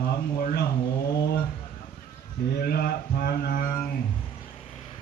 สามมูลโหศีลทานัง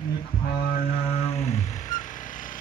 นิพพานัง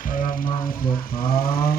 ปรมังสุขัง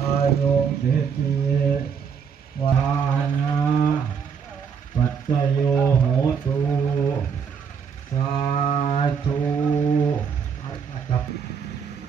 อายุเสติวานะปัจจโยโหตุสาธุ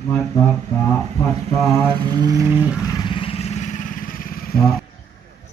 มัตตกะปัตตานิสา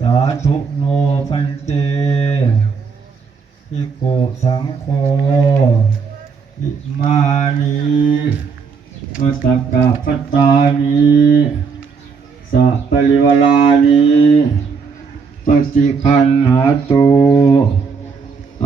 สาธุโนพันเตพิโกสังโฆอิมานิมัตตกะปัตตานิสัปริวลานิปฏิคันหาตุ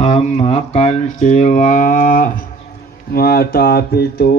อัมหากันเจวะมาตาปิตุ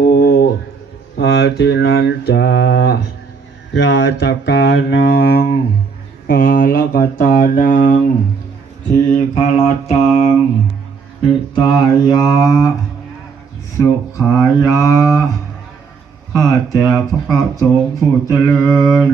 อาทินันจายาตกานัง กาลกตานัง ทีคลตังอิตายาสุขายาข้าแต่พระสงฆ์ผู้เจริญ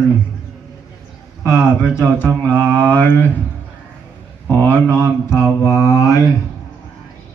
ข้าพระเจ้าทั้งหลาย ขอน้อมถวาย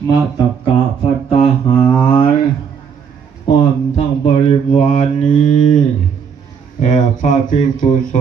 มาตกะพัตตาหารอ้อมทั้งบริวารนี้แด่พระภิกษุส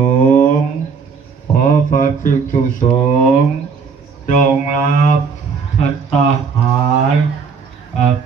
งฆ์ ขอพระภิกษุสงฆ์จงรับพัตตาหาร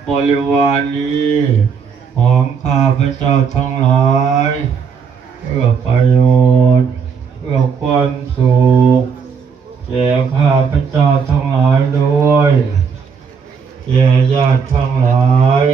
บริวารนี้ของข้าพระเจ้าทั้งหลายเพื่อประโยชน์เพื่อความสุขแก่ข้าพระเจ้าทั้งหลายด้วยแก่ญาติทั้งหลาย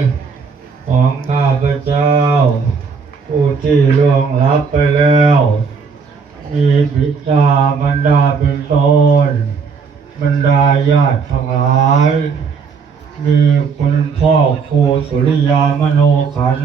ของข้าพระเจ้า ผู้ที่ล่วงลับไปแล้ว มีบิดาบรรดาเป็นต้นบรรดาญาติทั้งหลาย มีคุณพ่อครูสุริยามโนขัน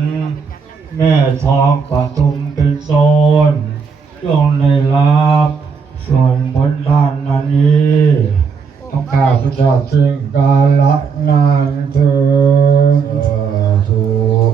แม่ทองปทุมเป็นโซนจงในรับส่วนผลทานนันนี้ต้องข้าพระเจ้าจึงกาละนานเถิดถูก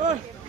อา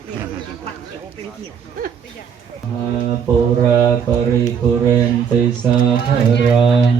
ปุราปริปุเรนติสาครัง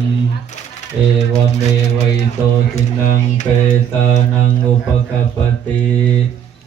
เอวเมวัยโตทินังเปตานังอุปกปปติ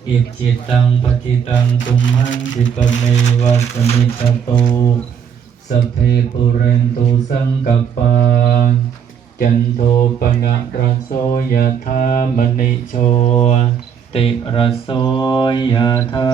อิจิตังปฏิตังตุมหังจิปเมวัสมิจโตสัพเพปุเรนตุสังกปปาจันโทปนะระโสยธามณิโช ติระโสยธา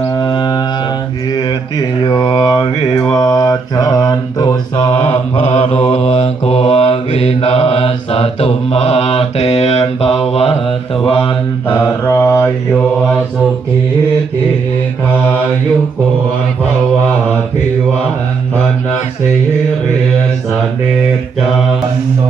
อิติโยวิวัชชันตุสัมภโรโกวินาสตุมาเตมภวัตวันตรายโยสุขีทีขายุโกภวะพิวันพนาสิเรสเนจันโน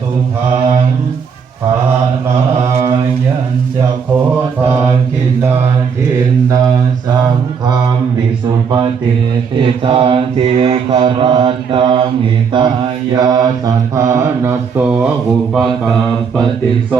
สุขังทานา ยัญจะโคทานกินาทินนาสังฆามิสุปฏิทิตังทีคารันตังอิตายาสัทธานัสโสอุปกรรมปฏิโส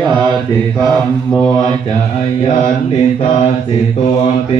ยาติธรรมโมจะยันนิตาสิตัวเป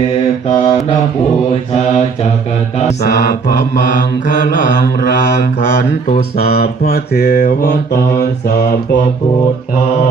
ตานปูชาจักตาสัพพมังคลังราคันตุสัพพเทวตาสัพพพุทธา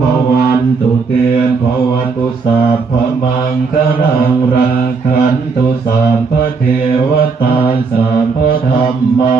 ทิภวันตุเตภวตุสัพพมังคลังราคันตุสัพพเทวตาสัพพธรรมา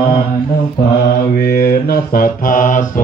นุภาเวนัสทธาโส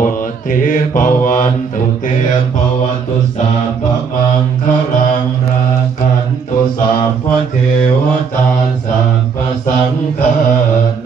ทิภวันตุเตียนภวตุสัพพมังคลังราคันตุสัพพเทวตาสัพพสังฆา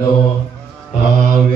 นุภาเว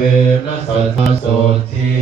นัสทธาโสทิ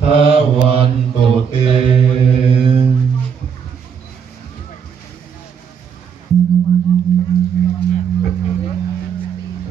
ภวันตุเต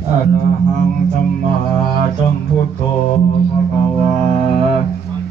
อะระหังสัมมาสัมพุทโธภะคะวา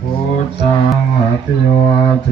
พุทธังอภิวาเท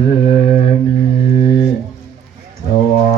มิสวา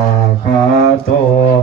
กาโต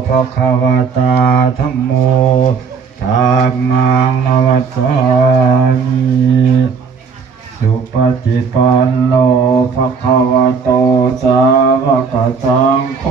ภะคะวะตาธัมโมธัมมังนวัสสามิ สุปฏิปันโนภะคะวะโตสาวกสังโฆ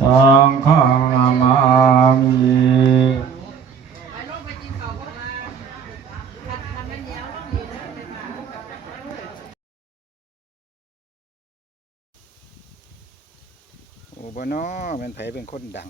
สังฆังนามามิไปลงไปกินข้าวก็มาทัดทันมันเหนียวต้องมีนะไปมาโอ้บ่นอแมันไผเป็นคนดัง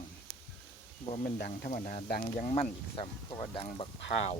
บ่แม่นดังธรรมดาดังยังมั่นอีกซ้ำเพราะว่าดังบักพาว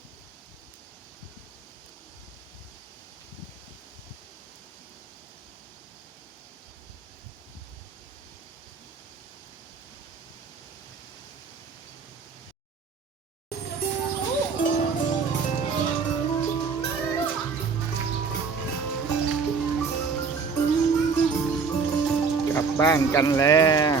บ้านกันแล้ว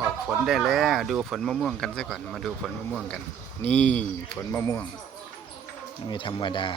ออกผลได้แล้ว ดูผลมะม่วงกันซะก่อนมาดูผลมะม่วงกัน นี่ผลมะม่วง ไม่ธรรมดา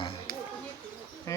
ม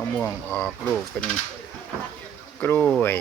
ะม่วงออกลูกเป็นกล้วย